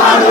Amado.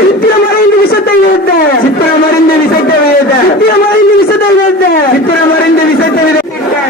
கேலி செய்து சித்திரமறைந்து விஷத்தை வைத்த சித்திரமறிந்து விசைத்த வித சித்திரமறைந்து விஷத்தை வைத்த சித்திரமறிந்து விசைத்த வித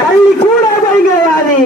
பள்ளி கூட பயங்கரவாதி.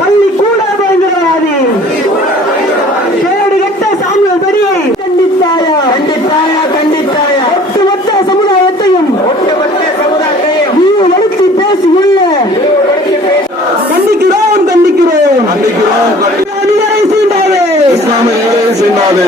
பள்ளி கூட பயங்கரவாதி. கேடு கெட்ட சாமியல் பெரியை. கண்டித்தாயா? கண்டித்தாயா கண்டித்தாயா? ஒட்டுமொத்த சமுதாயத்தையும். ஒட்டுமொத்த சமுதாயத்தையும். நீ எடுத்து பேசியுள்ள கண்டிக்கிறோம் கண்டிக்கிறோம். கண்டிக்கிறோம் இஸ்லாமியரை சீண்டாதே இஸ்லாமியரை சீண்டாது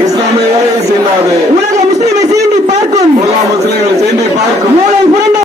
சீண்டாதே இஸ்லாமியரை சீண்டாது உலக முஸ்லிமை சீண்டி பார்க்கும். முல்லா முஸ்லிம்களை சீண்டி பார்க்கும்.